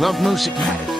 Love music matters.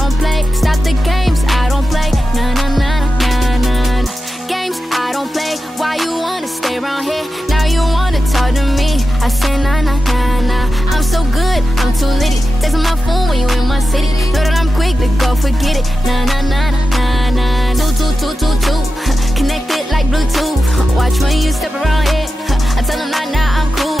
I say nah, nah, nah, nah. I'm so good, I'm too litty. Texting my phone when you in my city. Know that I'm quick to go forget it. Nah, nah, nah, nah, nah, nah. Two, two, two, two, two. Connected like Bluetooth. Watch when you step around here. I tell them nah, nah, I'm cool.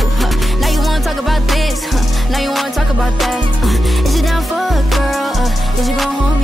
Now you wanna talk about this. Now you wanna talk about that. Is you down for a girl? Uh, is you going home?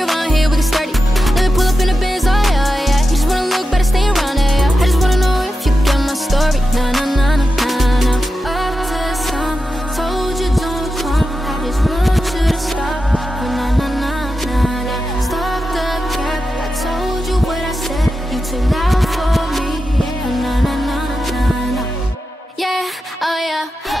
Yeah.